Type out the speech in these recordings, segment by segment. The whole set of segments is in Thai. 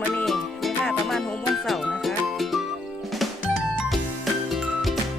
มานี่เวลาประมาณหกโมงเช้านะคะ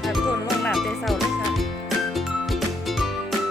ทานต้นลงน้ำใจเช้าเลยค่ะ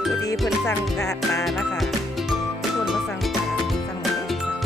พอดีเพิ่นสั่งกาดปลานะคะทุกคนมาสั่งปลาสั่งมาแกงสั่ง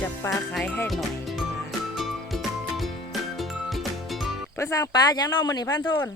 จับปลาขายให้หน่อยนะคะเพิ่นสั่งปลาอย่างน้องมันนี่พันโทน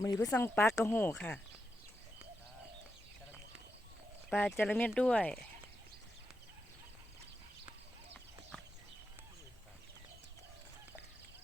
มันนี่เพิ่นสั่งปลากระโหค่ะ ลาจระเม็ดด้วย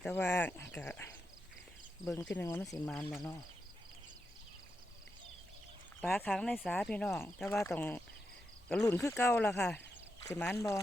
แต่ว่าก็เบิ่งขึ้นหนึ่งว่ามันสีมานบ่เนาะปลาค้างในสาพี่น้อง แต่ว่าต้องกระลุนคือเก่าละค่ะสีมานบ่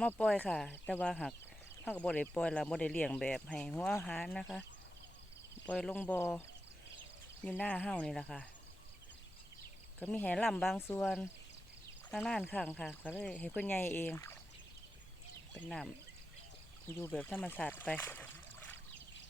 มาปล่อยค่ะ แต่ว่าหักเขาก็บ่ได้ปล่อยละบ่ได้เลี้ยงแบบให้หัวอาหารนะคะ ปล่อยลงบอ่ออยู่หน้าเฮ้านี่แหละค่ะ ก็มีแห่ลำบางส่วนตานานข้างค่ะ ก็เลยให้เพื่อนใหญ่เอง เป็นน้ำอยู่แบบธรรมชาติไป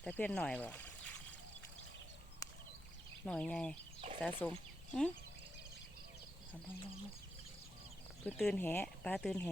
แต่เพื่อนหน่อยบ่หน่อยไงสะสมหืมเอเพื่นตื่นแหปลาตื่นแห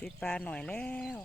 ติดปลาหน่อยแล้ว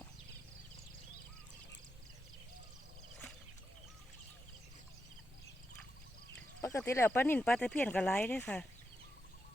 ปกติแล้วปลานิ่นปลาตะเพียนก็ไล่ได้อค่ะ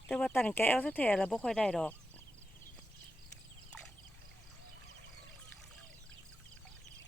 แต่ว่าตั้งใจเอาซะแท้แล้วบ่ค่อยได้ดอก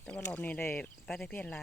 แต่ว่ารอบนี้ได้ปลาตะเพียนไล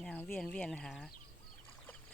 ยย่างเวียนเวียนหา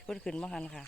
พุ่นขึ้นมาหันค่ะ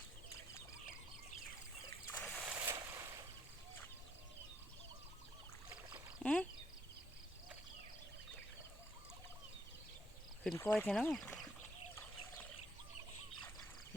อืมขึ้นคอยเถอะเนาะ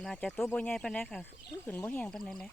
น่าจะตัวโบใหญ่ปานใดค่ะคือขึ้นโบแห้งปานใดไหม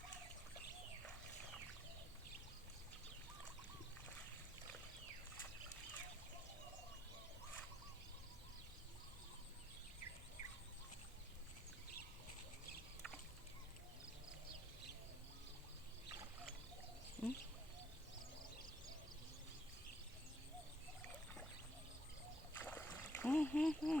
อืมอืมอืม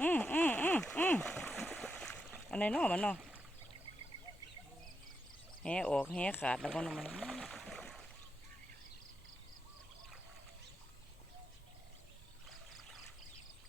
อืมอืมอืมอืมอันไหน เนาะมันเนาะแหออกแหขาดแล้วก็นมัน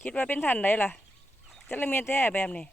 คิดว่าเป็นทันไดล่ะจะละเมียนแท้แบบนี้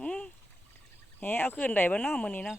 อืมแหเอาขึ้นไดบ้านนอกมือนี้เนาะ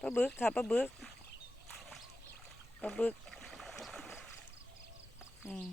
ปลาบึกค่ะปลาบึกปลาบึก อืม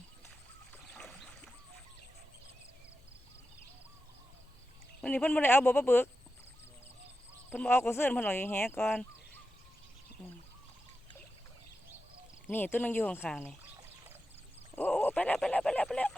วันนี้เพิ่นบ่ได้เอาบ่ปลาบึกเพิ่นบ่เอากระเสื้อนเพิ่นเอาแหก่อน นี่ตัวนึงอยู่ข้างๆนี่โอ้โไปแล้วไปแล้วไปแล้วไปแล้ว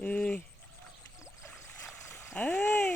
เอ้ยเอ้ย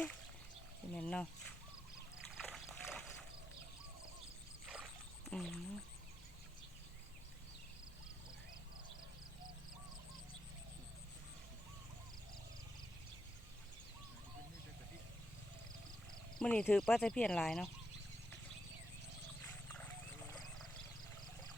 สิแม่นเนาะอืม มื่อนี้ถือปลาตะเพียนหลายเนาะ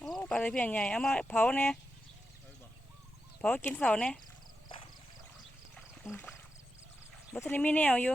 โอ้ปลาตะเพียนใหญ่เอามาเผาแน่เผากินเสาแน่ยบัตรนี้มีแนวอยู่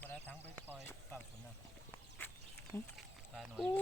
มาได้ทั้งไปปล่อยฝั่งคุณนะ หึ ปลาหน่อย อู้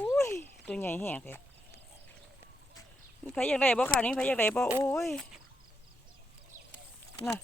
ตัวใหญ่แห้งแท้มีใครอยากได้บ่ค่ะนี่ใครอยากได้บ่โอ้ยน่ะ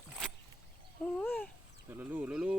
โอ้ยตัวละลูละลู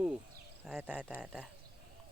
ตายตายตายตาย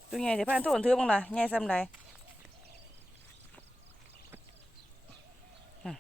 ตัวใหญ่เดี๋ยวพานโทนถือบ้างล่ะใหญ่ซ้ำใดน่ะ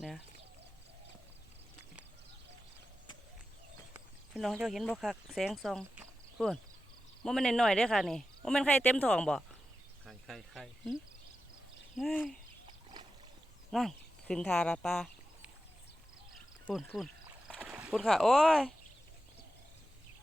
เนี่ยพี่น้องเจ้าเห็นบ่คักแสงซองพุ่นว่ามันน้อยๆเด้อค่ะนี่ว่ามันไข่เต็มท้องบ่ ไข่ไข่ไข่เฮ้ยนั่นขึ้นทาละปลาพุ่นพุ่นพุ่นค่ะ โอ้ย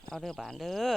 เอาเด้อบานเด้อ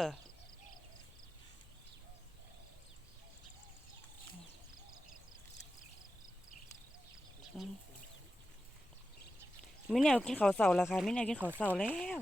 มิเนี่ยกินเขาเสาแล้วค่ะมิเนี่ยกินเขาเสาแล้ว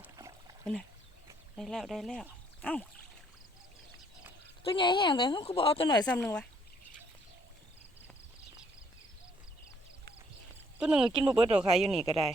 นไหมได้แล้วได้แล้ว เอ้าตัวใหญ่แห้งแต่เขาบอกเอาตัวหน่อยซ้ำหนึ่งวะ ตัวหนึ่งกินบ่เบิดดอกค่ะอยู่นี่ก็ได้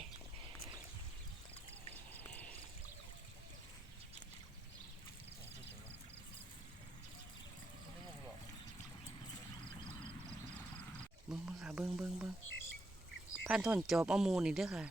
เบิ้งเบิ้งค่ะเบิ้งเบิ้งเบิ้งพันท่อนจอบเอามูนี่เด้อค่ะ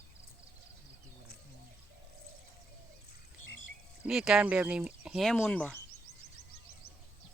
มีการแบบนี้แหมุนบ่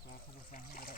ปลาเขาบ่สั่งให้เรา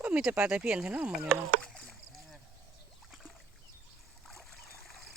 ก็ มีแต่ปลาตะเพียนใช่เนาะหมันนี่เนาะ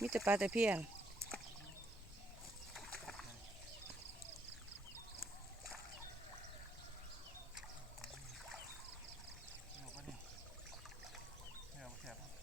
มีแต่ปลาตะเพียน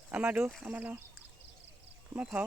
เอามาดู เอามาลองมาเผา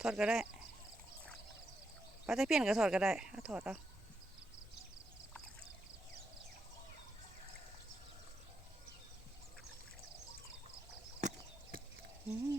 ทอดก็ได้ ปลาตะเพียนก็ทอดก็ได้เอาทอดเอาอืม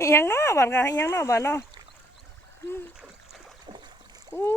อิหยังเนาะบ้านกันอิหยังเนาะบ้านเนาะอืมอู้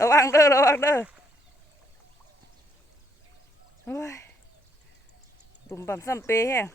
ระวังเด้อระวังเด้อโอ้ย ตุ่มปั่มซ้ำเปแฮง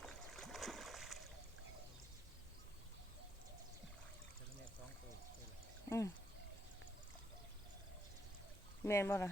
แม่นบ่ล่ะ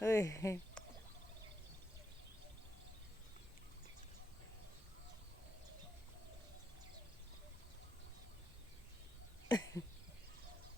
เฮ้ย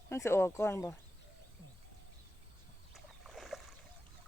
มันสิออกก่อนบ่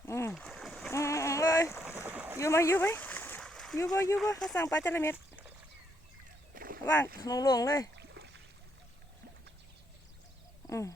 อืมอืมเอ้ยอยู่ไหมอยู่ไหม อยู่บ่อยู่บ่เขาสั่งปลาจระเม็ดว่างลงๆเลย อืม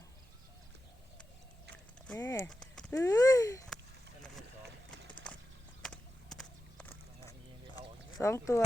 เอ้เอ้ยสองตัว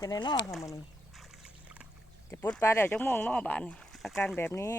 จะในนอค่ะมันนี่จะปลดปลาเดี๋ยวจะมองนอบานนี่อาการแบบนี้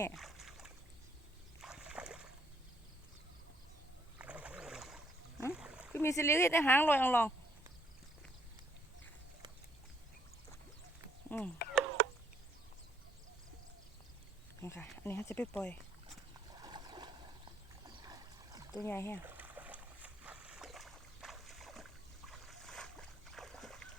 คือมีสิลิให้แต่หางลอยองลองอืมนี่ค่ะ อันนี้เขาจะไปปล่อย ตัวใหญ่แฮะ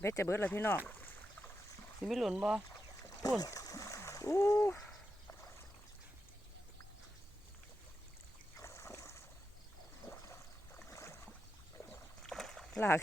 เบ็ดจะเบิดแล้วพี่น้องสิไม่หล่นบ่ปุ่นอู้ หลาก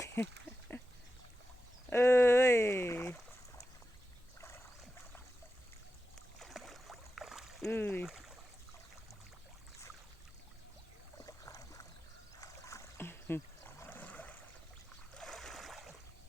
เอ้ยอือ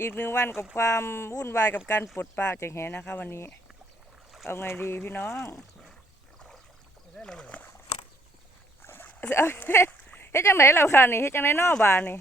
อีกหนึ่งวันกับความวุ่นวายกับการปลดปลาจากแหนะคะ วันนี้ เอาไงดีพี่น้องได้แล้วเลยเอเฮ็ดจังไหนเราค่ะนี่เฮ็ดจังไหนนอบานนี่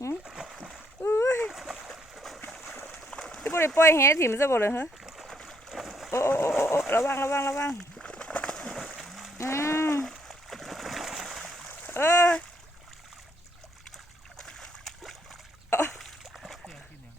อุ้ยจะบ่ได้ปล่อยแหถิ่มซะบ่เลยฮะโอ้โอ้โอ้โอ้โอ้ระวังระวังระวังอืมเออเที่ยงกินยัง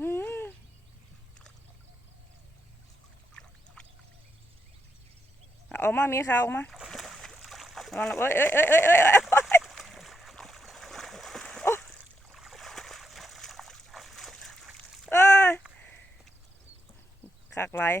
อืมเอาออกมามีขาวออกมาระวังระวังเอ้ยเอ้ยเอ้ยเอ้ยเอ้ยเอ้ยโอ้เอ้ย คักไหลาย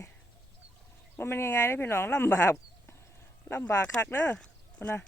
ว่ามันยังไงนี่พี่น้องลำบากลำบากคักเด้อคนน่ะ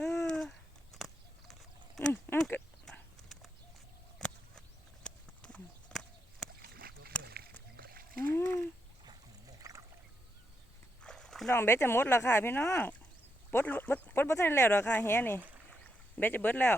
อืมอืมพี่น้องเบ็ดจะหมดแล้วค่ะพี่น้องปดปดปดบ่ทันแล้วหรอค่ะแฮนี่เบ็ดจะเบิดแล้ว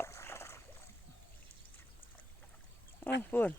โอ้ยพูด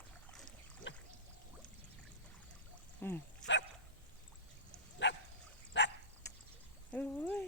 อืมโอ้ย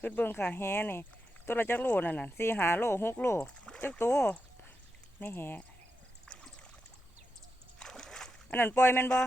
ขึ้น เบิ่งค่ะแฮนี่ ตัวละจักโลนั่นน่ะสี่หาโลหกโลจักตัวในแฮอันนั้นปล่อยแม่นบ่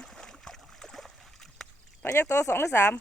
ปลายักษ์ตัวสองหรือสาม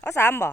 เอาสามบ่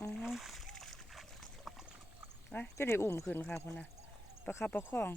อือฮึไปจะได้อุ่มขึ้นค่ะพุ่นนะประคับประคอง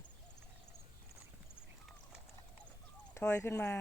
ถอยขึ้นมา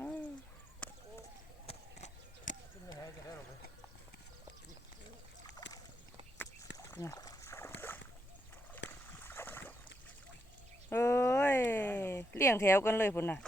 อ้าว เอ้ยเลี้ยงแถวกันเลยพุ่นน่ะ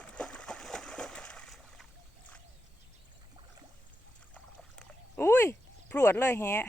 อุ้ยพรวดเลยแฮะ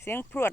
เสียงพรวด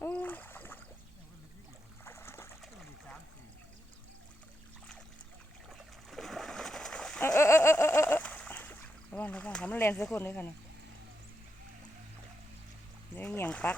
โอ้ยเออเออเออเออเออเออระวังระวังทำมันแลนสักคนเลยค่ะนี่เดี๋ยเหงี่ยงปัก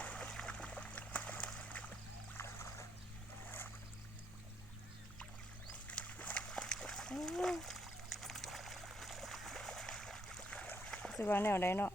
สิว่าแนวใดเนาะ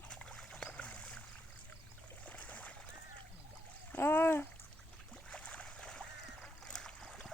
อ้ย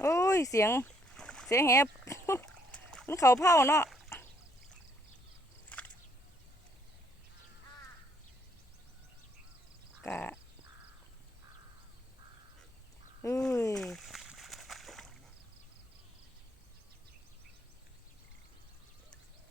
โอ้ย เสียง เสียงแหบมันเขาเผาเนาะกะอุ้ย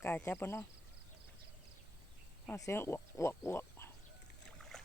กะ จับปะเนาะฟังเสียงอวกอวกอวก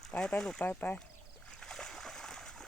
ไปไปลูกไปไป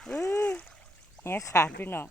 เอ้ยแหขาดพี่น้อง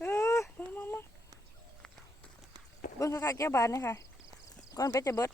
เออมามามาเบิ่งค่ะแก้วบานนี่ค่ะก่อนเป็ดจะเบิด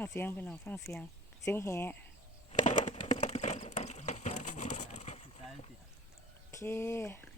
ฟังเสียงพี่น้องฟังเสียง เสียงแหโอเค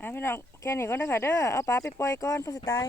อะพี่น้องแค่นี้ก่อนนะคะเด้อเอาปลาไปปล่อยก่อนเพื่อสิตาย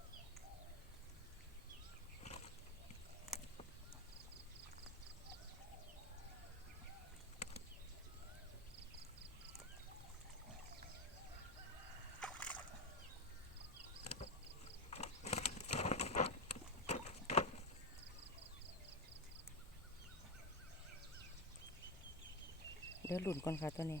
ดี๋หลุดก่อนค่ะตัวนี้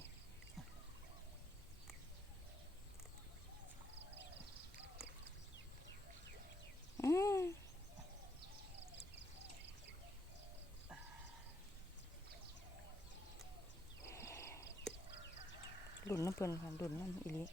หลุนน้ำเปินค่ะหลุนน้ำอีลิ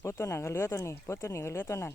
ปุ๊ตัวนั้นก็เลือตัวนี้ปุ๊ตัวนี้ก็เลือตัวนั้น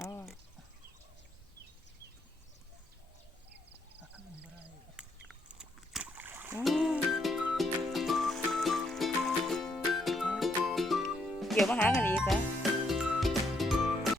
อ๋อ